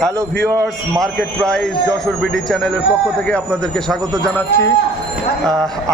Hello viewers market price Jessore BD চ্যানেলের পক্ষ থেকে আপনাদেরকে স্বাগত জানাচ্ছি।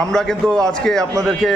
আমরা কিন্তু আজকে আপনাদেরকে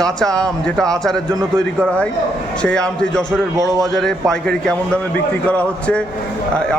কাঁচা আম যেটা আচারের জন্য তৈরি করা হয়, সেই আমটি যশোরের বড় বাজারে পাইকারি কেমন দামে বিক্রি করা হচ্ছে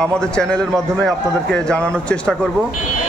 আমাদের চ্যানেলের মাধ্যমে আপনাদেরকে জানানোর চেষ্টা করব।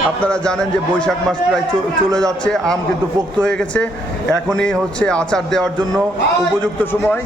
আপনারা জানেন যে বৈশাখ মাস প্রায় চলে যাচ্ছে আম কিন্তু পোক্ত হয়ে গেছে। এখনই হচ্ছে আচার দেওয়ার জন্য উপযুক্ত সময়।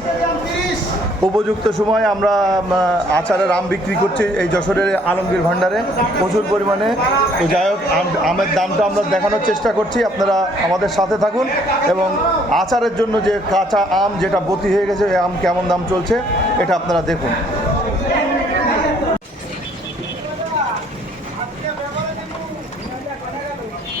উপযুক্ত সময় আমরা আম, আচারের আম বিক্রি করছি এই যশোরের আলমগীর ভাণ্ডারে প্রচুর পরিমাণে। তো যাই হোক আম- আমের দামটা আমরা দেখানোর চেষ্টা করছি আপনারা আমাদের সাথে থাকুন এবং আচারের জন্য যে কাঁচা আম যেটা বতি হয়ে গেছে এই আম কেমন দাম চলছে এটা আপনারা দেখুন।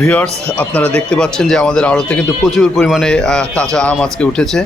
ভিউয়ার্স, আপনারা দেখতে পাচ্ছেন যে আমাদের আড়তে কিন্তু প্রচুর পরিমাণে কাঁচা আম আজকে উঠেছে।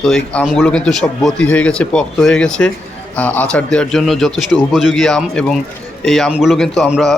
তো এই আমগুলো কিন্তু সব বতি হয়ে গেছে, পক্ত হয়ে গেছে। আচার দেওয়ার জন্য যথেষ্ট উপযোগী আম এবং এই আমগুলো কিন্তু আমরা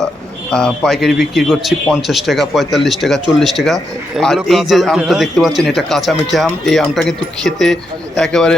পাইকারি বিক্রি করছি পঞ্চাশ টাকা পঁয়তাল্লিশ টাকা চল্লিশ টাকা। আর এই যে আমটা দেখতে পাচ্ছেন এটা কাঁচা মিঠে আম। এই আমটা কিন্তু খেতে একেবারে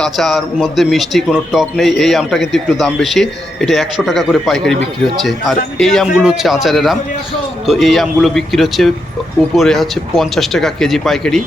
কাঁচার মধ্যে মিষ্টি কোনো টক নেই। এই আমটা কিন্তু একটু দাম বেশি। এটা একশো টাকা করে পাইকারি বিক্রি হচ্ছে। আর এই আমগুলো হচ্ছে আচারের আম। তো এই আমগুলো বিক্রি হচ্ছে উপরে হচ্ছে পঞ্চাশ টাকা কেজি পাইকারি।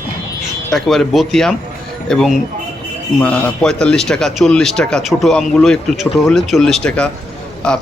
একেবারে বতি আম এবং পঁয়তাল্লিশ টাকা চল্লিশ টাকা। ছোট আমগুলো একটু ছোট হলে চল্লিশ টাকা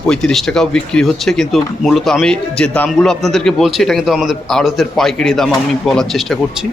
পঁয়ত্রিশ টাকাও বিক্রি হচ্ছে, কিন্তু মূলত আমি যে দামগুলো আপনাদেরকে বলছি, এটা কিন্তু আমাদের আড়তের পাইকারি দাম আমি বলার চেষ্টা করছি।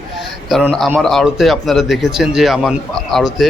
কারণ আমার আড়তে আপনারা দেখেছেন যে আমার আড়তে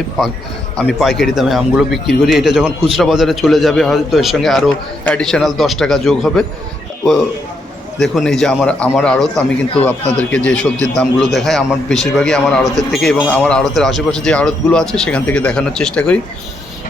আমি পাইকারি দামে আমগুলো বিক্রি করি। এটা যখন খুচরা বাজারে চলে যাবে, হয়তো এর সঙ্গে আরও অ্যাডিশনাল দশ টাকা যোগ হবে। ও, দেখুন, এই যে আমার আমার আড়ত, আমি কিন্তু আপনাদেরকে যে সবজির দামগুলো দেখাই, আমার বেশিরভাগই আমার আড়তের থেকে এবং আমার আড়তের আশেপাশে যে আড়তগুলো আছে, সেখান থেকে দেখানোর চেষ্টা করি।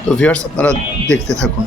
তো ভিউয়ার্স আপনারা দেখতে থাকুন।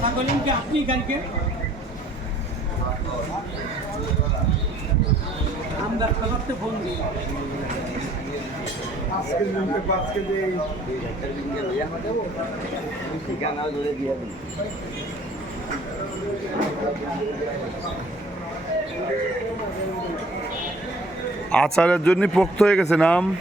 আচারের জন্য পোক্ত হয়ে গেছে নাম।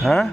হ্যাঁ?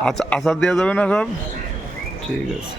আচা- আচার দেওয়া যাবে না সব? ঠিক আছে।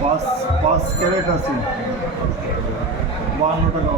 পাঁচ পাঁচ ক্যারেট আছে বান্ন টাকা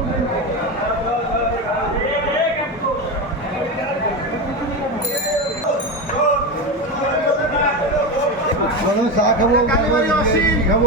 খাব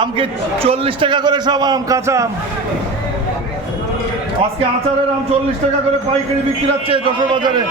আমকে চল্লিশ টাকা করে সব আম, কাঁচা আম? আজকে আচারের আম চল্লিশ টাকা করে পাইকারি বিক্রি হচ্ছে যশোর বাজারে।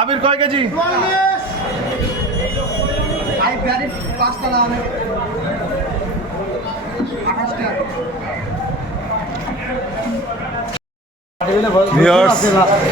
আবির কয় কেজি? ভিউয়ার্স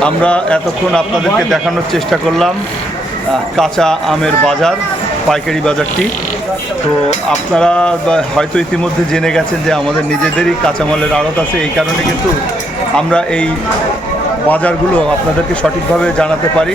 আমরা এতক্ষণ আপনাদেরকে দেখানোর চেষ্টা করলাম কাঁচা আমের বাজার পাইকারি বাজারটি। তো আপনারা হয়তো ইতিমধ্যে জেনে গেছেন যে আমাদের নিজেদেরই কাঁচামালের আড়ত আছে এই কারণে কিন্তু আমরা এই বাজারগুলো আপনাদেরকে সঠিকভাবে জানাতে পারি।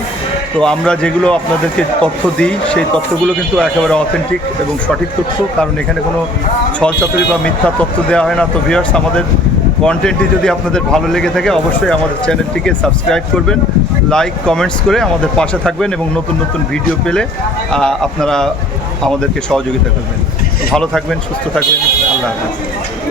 তো আমরা যেগুলো আপনাদেরকে তথ্য দিই সেই তথ্যগুলো কিন্তু একেবারে অথেন্টিক এবং সঠিক তথ্য কারণ এখানে কোনো ছলচাতুরি বা মিথ্যা তথ্য দেওয়া হয় না। তো ভিউয়ার্স আমাদের কন্টেন্টটি যদি আপনাদের ভালো লেগে থাকে, অবশ্যই আমাদের চ্যানেলটিকে সাবস্ক্রাইব করবেন লাইক কমেন্টস করে আমাদের পাশে থাকবেন এবং নতুন নতুন ভিডিও পেলে আপনারা আমাদেরকে সহযোগিতা করবেন। ভালো থাকবেন, সুস্থ থাকবেন, আল্লাহ হাফেজ।